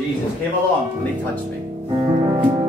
Jesus came along and he touched me.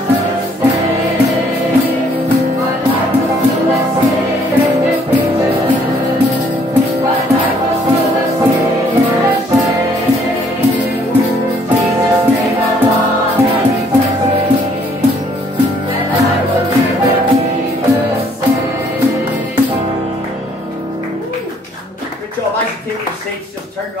think of states just turned off.